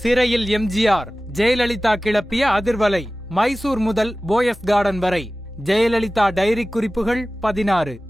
சிறையில் எம்ஜிஆர் ஜெயலலிதா கிளப்பிய அதிர்வலை மைசூர் முதல் போயஸ் கார்டன் வரை. ஜெயலலிதா டைரி குறிப்புகள் பதினாறு.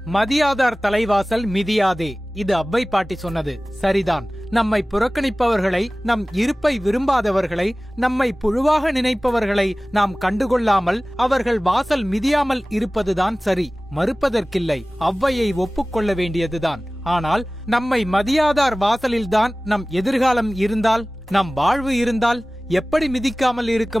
மதியாதார் தலைவாசல் மிதியாதே. இது அவ்வை பாட்டி சொன்னது. சரிதான். நம்மை புறக்கணிப்பவர்களை நம் இருப்பை விரும்பாதவர்களை நம்மை புழுவாக நினைப்பவர்களை நாம் கண்டுகொள்ளாமல் அவர்கள் வாசல் மிதியாமல் இருப்பதுதான் சரி. மறுப்பதற்கில்லை. அவ்வையை ஒப்புக்கொள்ள வேண்டியதுதான். ஆனால் நம்மை மதியாதார் வாசலில்தான் நம் எதிர்காலம் இருந்தால் நம் வாழ்வு இருந்தால் எப்படி மிதிக்காமல் இருக்க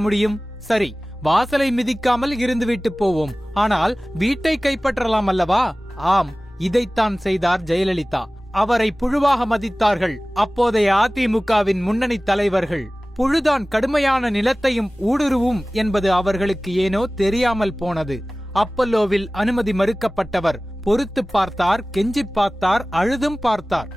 முடியும்? சரி வாசலை மிதிக்காமல் இருந்துவிட்டு போவோம். ஆனால் வீட்டை கைப்பற்றலாம் அல்லவா? ஆம் இதைத்தான் செய்தார் ஜெயலலிதா. அவரை புழுவாக மதித்தார்கள். அப்போதைய அதிமுகவின் முன்னணி தலைவர்கள். புழுதான் கடுமையான நிலத்தையும் ஊடுருவும் என்பது அவர்களுக்கு ஏனோ தெரியாமல் போனது. அப்பல்லோவில் அனுமதி மறுக்கப்பட்டவர். பொறுத்து பார்த்தார் கெஞ்சி பார்த்தார் அழுதும் பார்த்தார்.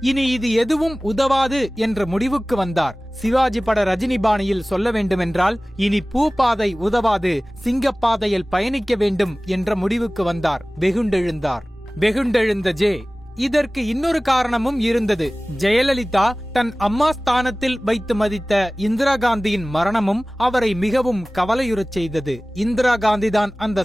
இனி இது எதுவும் உதவாது என்ற முடிவுக்கு வந்தார். சிவாஜி பட ரஜினி பாணியில் சொல்ல வேண்டுமென்றால் இனி பூபாதை உதவாது சிங்கப்பாதையில் பயணிக்க வேண்டும் என்ற முடிவுக்கு வந்தார். வெகுண்டெழுந்தார். வெகுண்டெழுந்த ஜே. இதற்கு இன்னொரு காரணமும் இருந்தது. ஜெயலலிதா தன் அம்மா ஸ்தானத்தில் வைத்து மதித்த இந்திரா காந்தியின் மரணமும் அவரை மிகவும் கவலையுறச் செய்தது. இந்திரா காந்தி தான் அந்த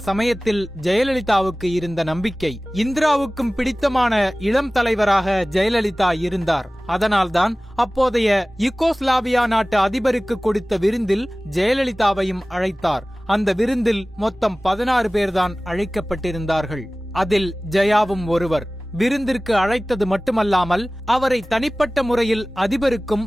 சமயத்தில் ஜெயலலிதாவுக்கு இருந்த நம்பிக்கை. இந்திராவுக்கும் பிடித்தமான இளம் தலைவராக ஜெயலலிதா இருந்தார். அதனால்தான் அப்போதைய யுகோஸ்லாவியா நாட்டு அதிபருக்கு கொடுத்த விருந்தில் ஜெயலலிதாவையும் அழைத்தார். அந்த விருந்தில் மொத்தம் பதினாறு பேர்தான் அழைக்கப்பட்டிருந்தார்கள். அதில் ஜெயாவும் ஒருவர். விருந்திற்கு அழைத்தது மட்டுமல்லாமல் அவரை தனிப்பட்ட முறையில் அதிபருக்கும்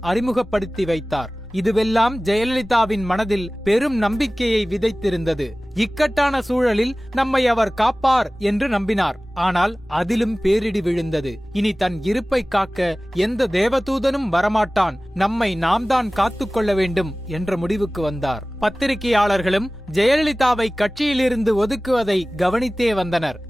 அறிமுகப்படுத்தி வைத்தார். இதுவெல்லாம் ஜெயலலிதாவின் மனதில் பெரும் நம்பிக்கையை விதைத்திருந்தது. இக்கட்டான சூழலில் நம்மை அவர் காப்பார் என்று நம்பினார். ஆனால் அதிலும் பேரிடி விழுந்தது. இனி தன் இருப்பை காக்க எந்த தேவதூதனும் வரமாட்டான். நம்மை நாம் தான் காத்துக்கொள்ள வேண்டும் என்ற முடிவுக்கு வந்தார். பத்திரிகையாளர்களும் ஜெயலலிதாவை கட்சியிலிருந்து ஒதுக்குவதை கவனித்தே வந்தனர்.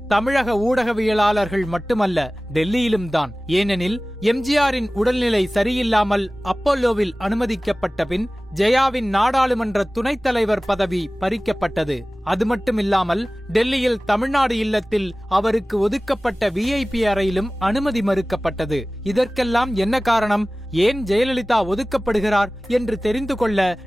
தமிழக ஊடகவியலாளர்கள் மட்டுமல்ல டெல்லியிலும் தான். ஏனெனில் எம்ஜிஆரின் உடல்நிலை சரியில்லாமல் அப்போலோவில் அனுமதிக்கப்பட்ட பின் ஜெயாவின் நாடாளுமன்ற துணைத் தலைவர் பதவி பறிக்கப்பட்டது. அது மட்டுமில்லாமல் டெல்லியில் தமிழ்நாடு இல்லத்தில் அவருக்கு ஒதுக்கப்பட்ட விஐபி அறையிலும் அனுமதி மறுக்கப்பட்டது. இதற்கெல்லாம் என்ன காரணம்? ஏன் ஜெயலலிதா ஒதுக்கப்படுகிறார் என்று தெரிந்து கொள்ள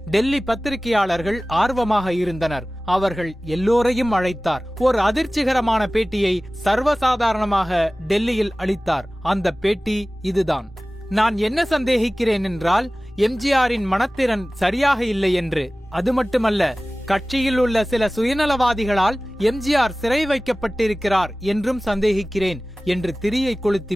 டெல்லி பத்திரிகையாளர்கள் ஆர்வமாக இருந்தனர். அவர்கள் எல்லோரையும் அழைத்தார். ஒரு அதிர்ச்சிகரமான பேட்டியை சர்வசாதாரணமாக டெல்லியில் அளித்தார். அந்த பேட்டி இதுதான். நான் என்ன சந்தேகிக்கிறேன் என்றால் எம்ஜிஆரின் மனத்திறன் சரியாக இல்லை என்று. அது மட்டுமல்ல கட்சியில் உள்ள சில சுயநலவாதிகளால் எம்ஜிஆர் சிறை வைக்கப்பட்டிருக்கிறார் என்றும் சந்தேகிக்கிறேன் என்று திரியை கொளுத்தி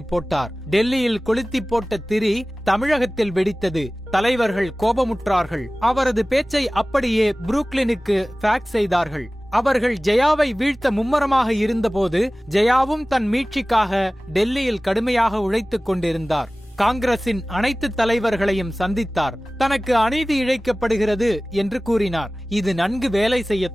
போட்டார். டெல்லியில் கொளுத்தி போட்ட திரி தமிழகத்தில் வெடித்தது. தலைவர்கள் கோபமுற்றார்கள். அவரது பேச்சை அப்படியே புரூக்லினுக்கு ஃபேக்ஸ் செய்தார்கள். அவர்கள் ஜெயாவை வீழ்த்த மும்மரமாக இருந்தபோது ஜெயாவும் தன் மீட்சிக்காக டெல்லியில் கடுமையாக உழைத்துக் கொண்டிருந்தார். காங்கிரசின் அனைத்து தலைவர்களையும் சந்தித்தார். தனக்கு அநீதி இழைக்கப்படுகிறது என்று கூறினார். இது நன்கு வேலை செய்யத்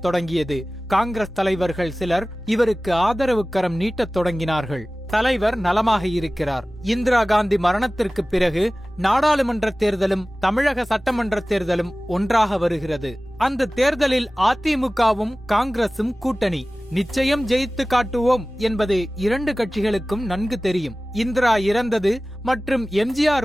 தொடங்கியது. காங்கிரஸ் தலைவர்கள் சிலர் இவருக்கு ஆதரவு கரம் நீட்டத் தொடங்கினார்கள். தலைவர் நலமாக இருக்கிறார். இந்திரா காந்தி மரணத்திற்கு பிறகு நாடாளுமன்ற தேர்தலும் தமிழக சட்டமன்ற தேர்தலும் ஒன்றாக வருகிறது. அந்த தேர்தலில் அதிமுகவும் காங்கிரசும் கூட்டணி. நிச்சயம் ஜெயித்து காட்டுவோம் என்பது இரண்டு கட்சிகளுக்கும் நன்கு தெரியும். இந்திரா இறந்தது மற்றும் எம்ஜிஆர்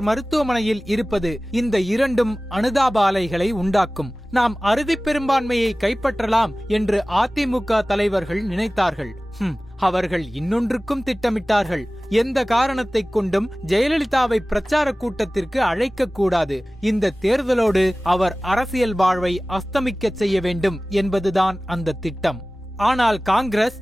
மருத்துவமனையில் இருப்பது இந்த இரண்டும் அனுதாப அலைகளை உண்டாக்கும். நாம் அறுதி பெரும்பான்மையை கைப்பற்றலாம் என்று அதிமுக தலைவர்கள் நினைத்தார்கள். ஹும், அவர்கள் இன்னொன்றுக்கும் திட்டமிட்டார்கள். எந்த காரணத்தை கொண்டும் ஜெயலலிதாவை பிரச்சார கூட்டத்திற்கு அழைக்க கூடாது. இந்த தேர்தலோடு அவர் அரசியல் வாழ்வை அஸ்தமிக்க செய்ய வேண்டும் என்பதுதான் அந்த திட்டம். ஆனால் காங்கிரஸ்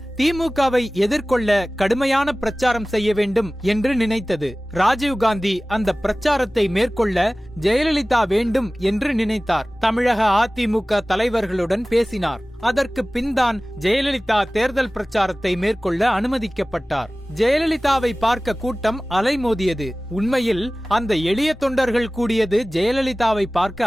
திமுகவை எதிர்கொள்ள கடுமையான பிரச்சாரம் செய்ய வேண்டும் என்று நினைத்தது. ராஜீவ்காந்தி அந்த பிரச்சாரத்தை மேற்கொள்ள ஜெயலலிதா வேண்டும் என்று நினைத்தார். தமிழக அதிமுக தலைவர்களுடன் பேசினார். அதற்கு பின்தான் ஜெயலலிதா தேர்தல் பிரச்சாரத்தை மேற்கொள்ள அனுமதிக்கப்பட்டார். ஜெயலலிதாவை பார்க்க கூட்டம் அலைமோதியது. உண்மையில் அந்த எளிய தொண்டர்கள் கூடியது ஜெயலலிதாவை பார்க்க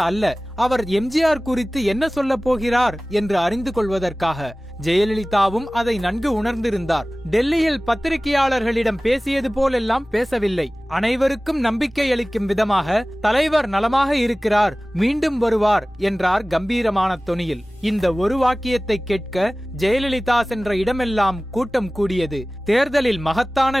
அல்ல. அவர் எம்ஜிஆர் குறித்து என்ன சொல்ல போகிறார் என்று அறிந்து கொள்வதற்காக. ஜெயலலிதாவும் அதை நன்கு உணர்ந்திருந்தார். டெல்லியில் பத்திரிகையாளர்களிடம் பேசியது போலெல்லாம் பேசவில்லை. அனைவருக்கும் நம்பிக்கை அளிக்கும் விதமாக தலைவர் நலமாக இருக்கிறார் மீண்டும் வருவார் என்றார் கம்பீரமான தொனியில். இந்த ஒரு வாக்கியத்தை கேட்க ஜெயலலிதா சென்ற இடமெல்லாம் கூட்டம் கூடியது. தேர்தலில் மகத்தான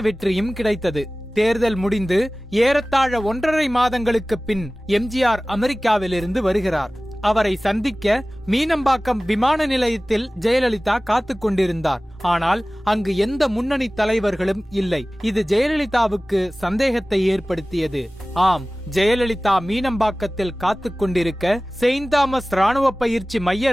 வெற்றியும் கிடைத்தது. தேர்தல் முடிந்து ஏறத்தாழ ஒன்றரை மாதங்களுக்கு பின் எம்ஜிஆர் அமெரிக்காவிலிருந்து வருகிறார். அவரை சந்திக்க மீனம்பாக்கம் விமான நிலையத்தில் ஜெயலலிதா காத்துக் கொண்டிருந்தார். ஆனால் அங்கு எந்த முன்னணி தலைவர்களும் இல்லை. இது ஜெயலலிதாவுக்கு சந்தேகத்தை ஏற்படுத்தியது. ஆம் ஜெயலலிதா மீனம்பாக்கத்தில் காத்து கொண்டிருக்க செயின்ட் தாமஸ் ராணுவ பயிற்சி மைய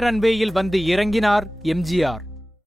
ரன்வேயில் வந்து இறங்கினார் எம்ஜிஆர்.